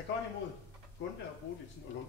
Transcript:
Tag godt imod Gunda og Bodilsen og Lund.